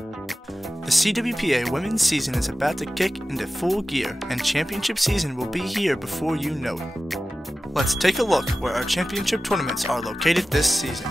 The CWPA women's season is about to kick into full gear, and championship season will be here before you know it. Let's take a look where our championship tournaments are located this season.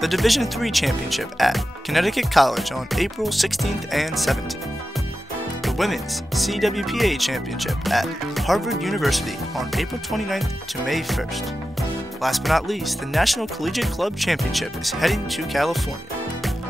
The Division III Championship at Connecticut College on April 16th and 17th. The Women's CWPA Championship at Harvard University on April 29th to May 1st. Last but not least, the National Collegiate Club Championship is heading to California.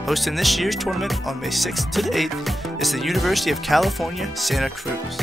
Hosting this year's tournament on May 6th to the 8th is the University of California, Santa Cruz.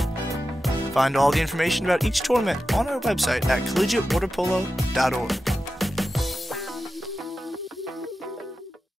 Find all the information about each tournament on our website at collegiatewaterpolo.org.